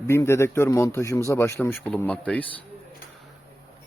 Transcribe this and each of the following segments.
BİM dedektör montajımıza başlamış bulunmaktayız.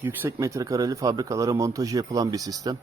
Yüksek metrekareli fabrikalara montajı yapılan bir sistem.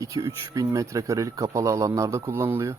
2-3 bin metrekarelik kapalı alanlarda kullanılıyor.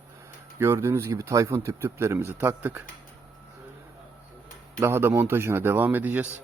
Gördüğünüz gibi Tayfun tüp tüplerimizi taktık. Daha da montajına devam edeceğiz.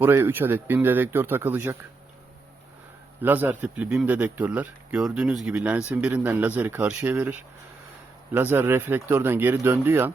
Buraya 3 adet BİM dedektör takılacak. Lazer tipli BİM dedektörler gördüğünüz gibi lensin birinden lazeri karşıya verir. Lazer reflektörden geri döndüğü an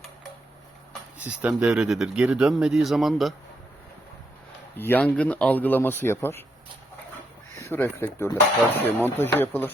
sistem devrededir. Geri dönmediği zaman da yangın algılaması yapar. Şu reflektörler karşıya montajı yapılır.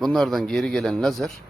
Bunlardan geri gelen lazer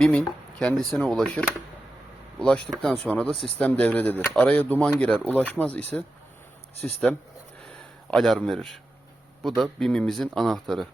BİM'in kendisine ulaşır. Ulaştıktan sonra da sistem devrededir. Araya duman girer, ulaşmaz ise sistem alarm verir. Bu da BİM'imizin anahtarı.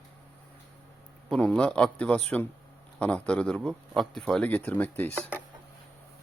Bununla aktivasyon anahtarıdır bu. Aktif hale getirmekteyiz.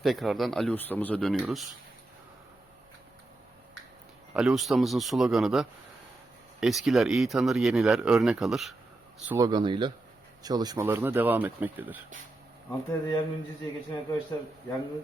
Tekrardan Ali ustamıza dönüyoruz. Ali ustamızın sloganı da eskiler iyi tanır, yeniler örnek alır sloganıyla çalışmalarına devam etmektedir. Antalya'da yangıncıyız diye geçen arkadaşlar yangın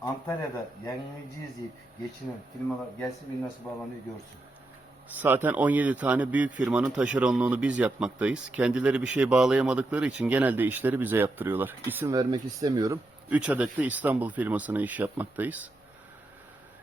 Antalya'da yangıncıyız deyip geçinen firmalar gelsin bir nasıl bağlanıyor görsün. Zaten 17 tane büyük firmanın taşeronluğunu biz yapmaktayız. Kendileri bir şey bağlayamadıkları için genelde işleri bize yaptırıyorlar. İsim vermek istemiyorum. 3 adet de İstanbul firmasına iş yapmaktayız.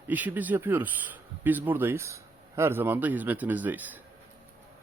İşi biz yapıyoruz. Biz buradayız. Her zaman da hizmetinizdeyiz.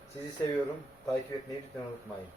Sizi seviyorum. Takip etmeyi lütfen unutmayın.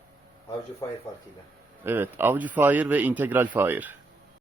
Avcı Fahir farkıyla. Evet, Avcı Fahir ve İntegral Fahir.